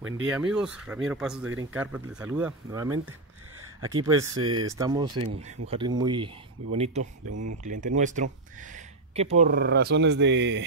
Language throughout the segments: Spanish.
Buen día amigos, Ramiro Pasos de Green Carpet les saluda nuevamente. Aquí pues eh, estamos en un jardín muy, muy bonito de un cliente nuestro que por razones de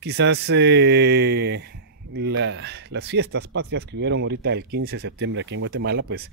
quizás eh, las fiestas patrias que hubieron ahorita el 15 de septiembre aquí en Guatemala pues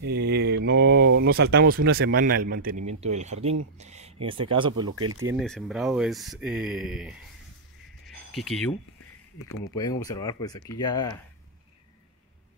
eh, no, no, saltamos una semana el mantenimiento del jardín. En este caso pues lo que él tiene sembrado es Kikiyú y como pueden observar pues aquí ya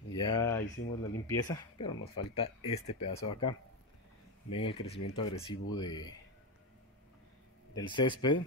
ya hicimos la limpieza pero nos falta este pedazo de acá. Ven el crecimiento agresivo de del césped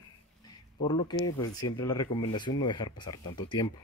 por lo que pues siempre la recomendación no dejar pasar tanto tiempo.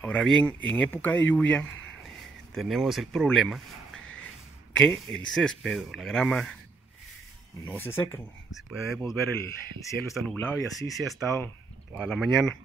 Ahora bien en época de lluvia tenemos el problema que el césped o la grama no se seca. Si podemos ver el cielo está nublado y así se ha estado toda la mañana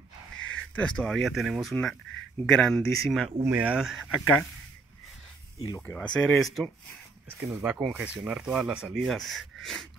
entonces todavía tenemos una grandísima humedad acá. Y lo que va a hacer esto es que nos va a congestionar todas las salidas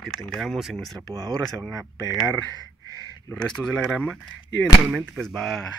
que tengamos en nuestra podadora. Se van a pegar los restos de la grama y eventualmente pues va,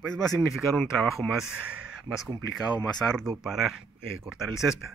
pues va a significar un trabajo más, más complicado, más arduo para eh, cortar el césped.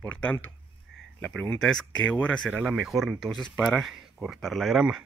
Por tanto, la pregunta es qué hora será la mejor entonces para cortar la grama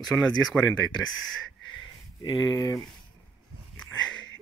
son las 10.43. Eh,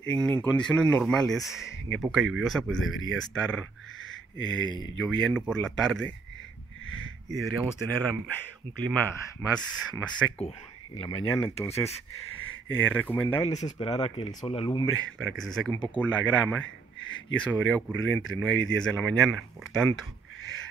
en, condiciones normales, en época lluviosa, pues debería estar eh, lloviendo por la tarde y deberíamos tener un clima más, más seco en la mañana. Entonces, eh, recomendable es esperar a que el sol alumbre para que se seque un poco la grama y eso debería ocurrir entre 9 y 10 de la mañana. Por tanto,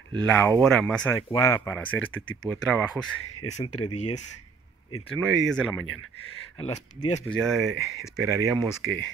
la hora más adecuada para hacer este tipo de trabajos es entre 10 entre 9 y 10 de la mañana. A las 10 pues ya esperaríamos que,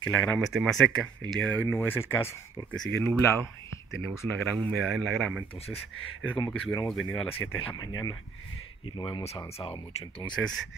que, la grama esté más seca. El día de hoy no es el caso porque sigue nublado y tenemos una gran humedad en la grama. Entonces es como que si hubiéramos venido a las 7 de la mañana y no hemos avanzado mucho. Entonces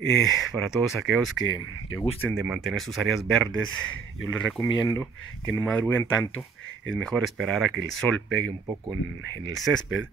eh, para todos aquellos que, que, gusten de mantener sus áreas verdes, yo les recomiendo que no madruguen tanto. Es mejor esperar a que el sol pegue un poco en, el césped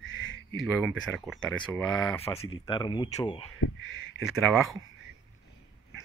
y luego empezar a cortar. Eso va a facilitar mucho el trabajo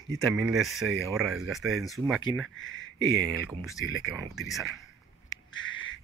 y también les eh, ahorra desgaste en su máquina y en el combustible que van a utilizar.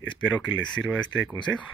Espero que les sirva este consejo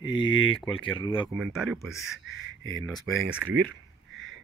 y cualquier duda o comentario pues eh, nos pueden escribir.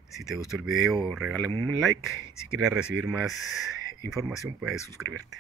Si te gustó el video regálame un like. Si quieres recibir más información puedes suscribirte.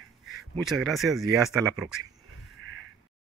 Muchas gracias y hasta la próxima.